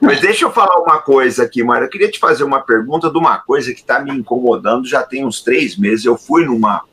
Mas deixa eu falar uma coisa aqui, Mara. Eu queria te fazer uma pergunta de uma coisa que está me incomodando já tem uns três meses. Eu fui numa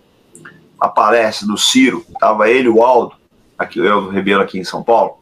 uma palestra do Ciro, estava ele, o Aldo, aqui, eu, o Rebelo aqui em São Paulo,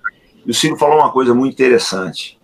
e o Ciro falou uma coisa muito interessante.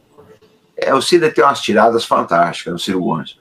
É, o Ciro tem umas tiradas fantásticas, o Ciro Gomes.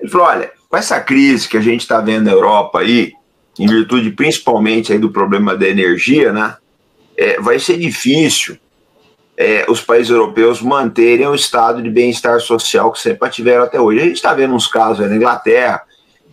Ele falou: olha, com essa crise que a gente está vendo na Europa aí, em virtude principalmente aí do problema da energia, né? É, vai ser difícil é, os países europeus manterem o estado de bem-estar social que sempre tiveram até hoje. A gente está vendo uns casos na Inglaterra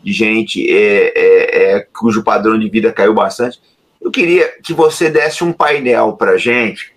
de gente é, é, é, cujo padrão de vida caiu bastante. Eu queria que você desse um painel para gente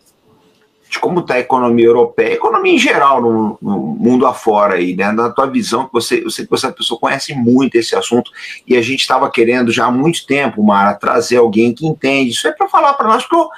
de como está a economia europeia, economia em geral no, no, mundo afora aí, né? Na tua visão, que você, eu sei que você é pessoa conhece muito esse assunto e a gente estava querendo já há muito tempo, Mara, trazer alguém que entende isso é para falar para nós, porque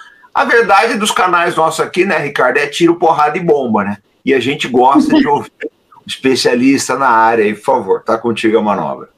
a verdade dos canais nossos aqui, né, Ricardo, é tiro, porrada e bomba, né? E a gente gosta de ouvir um especialista na área aí, por favor, tá contigo a manobra.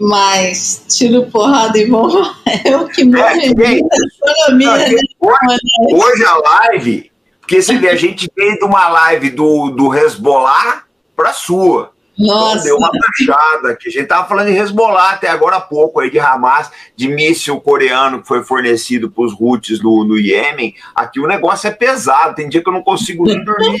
Mas tiro porrada e bomba é o que mais é, economia. Né? Hoje, hoje a live porque se a gente veio de uma live do, do Hezbollah para sua. Nossa. Então deu uma taxada que a gente tava falando em Hezbollah até agora há pouco aí de Hamas, de míssil coreano que foi fornecido para os Houthis no, no Iêmen. Aqui o negócio é pesado, tem dia que eu não consigo nem dormir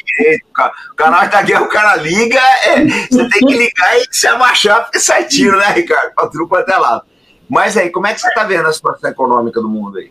direito. O canal da guerra, o cara liga, é, você tem que ligar e se abaixar porque sai tiro, né, Ricardo? Pra tudo quanto é lado. Mas aí, como é que você tá vendo a situação econômica do mundo aí?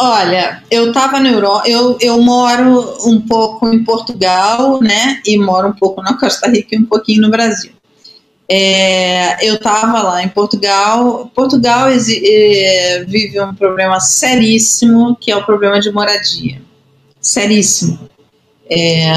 Olha, eu estava na Europa, eu, eu moro um pouco em Portugal, né? E moro um pouco na Costa Rica e um pouquinho no Brasil. É, eu estava lá em Portugal. Portugal é, vive um problema seríssimo, que é o problema de moradia. Seríssimo. É,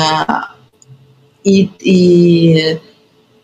e, e,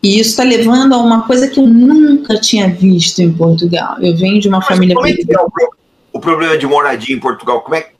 e, isso está levando a uma coisa que eu nunca tinha visto em Portugal. Eu venho de uma Mas família. Como é que é o o problema de moradia em Portugal, como é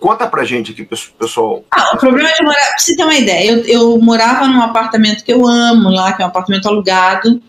Conta pra gente aqui, pessoal. Ah, o problema de morar, pra você ter uma ideia, eu, eu morava num apartamento que eu amo lá, que é um apartamento alugado,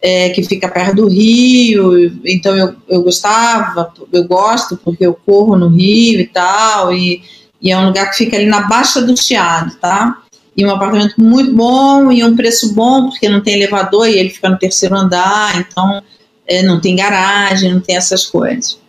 é, que fica perto do rio, então eu, eu gostava, eu gosto porque eu corro no rio e tal, e, e é um lugar que fica ali na Baixa do Chiado, tá? E um apartamento muito bom e um preço bom, porque não tem elevador e ele fica no terceiro andar, então é, não tem garagem, não tem essas coisas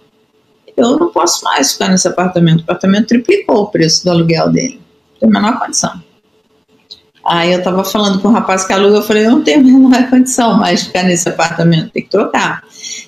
eu não posso mais ficar nesse apartamento. O apartamento triplicou o preço do aluguel dele. Não tem a menor condição. Aí eu estava falando com o rapaz que aluga, eu falei, eu não tenho a menor condição mais de ficar nesse apartamento, tem que trocar.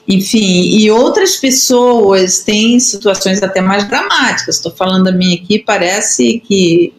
Enfim, e outras pessoas têm situações até mais dramáticas. Estou falando da minha aqui, parece que.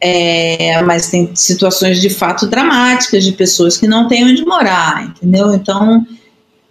É, mas tem situações de fato dramáticas de pessoas que não têm onde morar, entendeu? Então,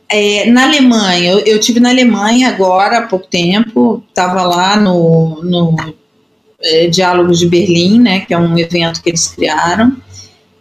é, na Alemanha, eu, eu tive na Alemanha agora há pouco tempo, estava lá no, no é, Diálogos de Berlim, né, que é um evento que eles criaram.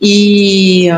E,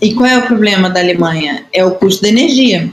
e qual é o problema da Alemanha? É o custo da energia.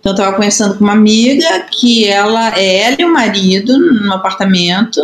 Então, eu estava conversando com uma amiga que ela é ela e o marido no apartamento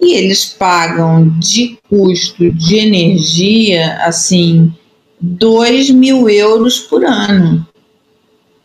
e eles pagam de custo de energia, assim, 2 mil euros por ano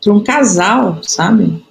para um casal, sabe?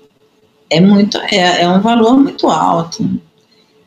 É muito, é, é um valor muito alto.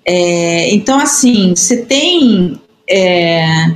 É, então, assim, você tem é,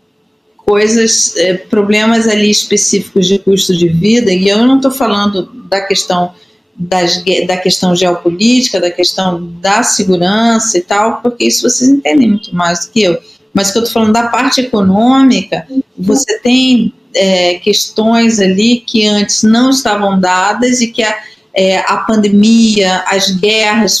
coisas, é, problemas ali específicos de custo de vida, e eu não estou falando da questão das, da questão geopolítica, da questão da segurança e tal, porque isso vocês entendem muito mais do que eu. Mas que eu estou falando da parte econômica, você tem é, questões ali que antes não estavam dadas e que a, é, a pandemia, as guerras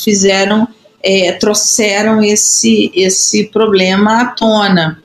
fizeram, é, trouxeram esse, esse problema à tona.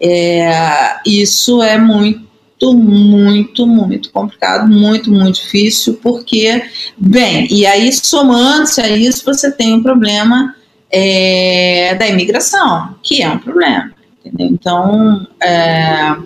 É, isso é muito muito, muito complicado, muito, muito difícil, porque, bem, e aí somando-se a isso, você tem um problema é, da imigração, que é um problema, entendeu? Então, é,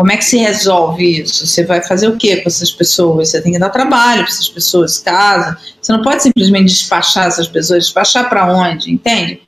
como é que se resolve isso? Você vai fazer o que com essas pessoas? Você tem que dar trabalho para essas pessoas, casa. Você não pode simplesmente despachar essas pessoas, despachar para onde, entende?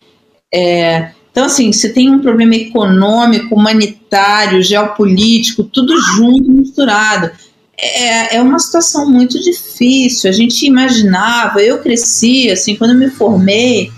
É, então, assim, você tem um problema econômico, humanitário, geopolítico, tudo junto, misturado. É, é uma situação muito difícil. A gente imaginava, eu cresci, assim, quando eu me formei,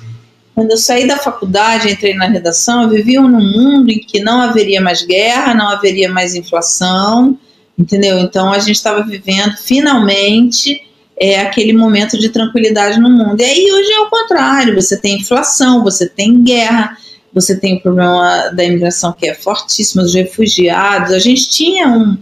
Quando eu saí da faculdade, entrei na redação, eu vivia num mundo em que não haveria mais guerra, não haveria mais inflação, entendeu? Então a gente estava vivendo finalmente é, aquele momento de tranquilidade no mundo. E aí hoje é o contrário: você tem inflação, você tem guerra, você tem o problema da imigração que é fortíssimo, os refugiados. A gente tinha um,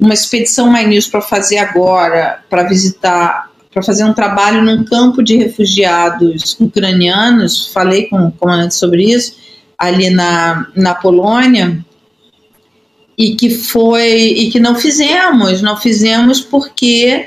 uma expedição My News para fazer agora, para visitar, para fazer um trabalho num campo de refugiados ucranianos. Falei com o comandante sobre isso, ali na, na Polônia e que foi e que não fizemos, não fizemos porque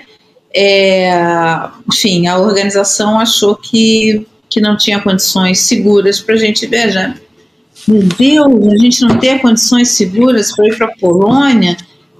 é, enfim, a organização achou que, que não tinha condições seguras para a gente viajar. Meu Deus, a gente não tem condições seguras para ir para a Polônia?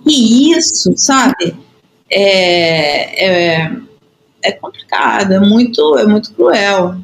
E isso, sabe? É, é, é, complicado, é muito, é muito cruel.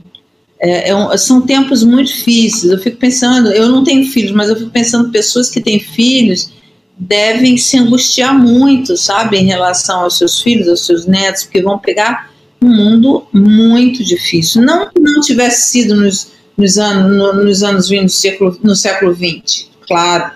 É, é são tempos muito difíceis. Eu fico pensando, eu não tenho filhos, mas eu fico pensando pessoas que têm filhos devem se angustiar muito, sabe, em relação aos seus filhos, aos seus netos, porque vão pegar um mundo muito difícil. Não não tivesse sido nos, nos, anos, no, nos anos 20 no século, no século XX, claro,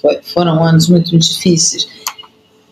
foi, foram anos muito difíceis,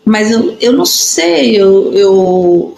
mas eu, eu não sei, eu, eu,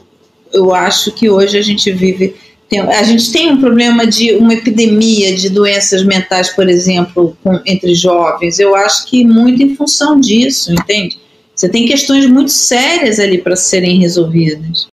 eu acho que hoje a gente vive tem, a gente tem um problema de uma epidemia de doenças mentais, por exemplo, com, entre jovens. Eu acho que muito em função disso, entende? Você tem questões muito sérias ali para serem resolvidas.